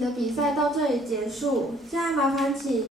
的比赛到这里结束，现在麻烦请。